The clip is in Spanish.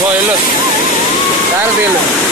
Koyilib, tardilib.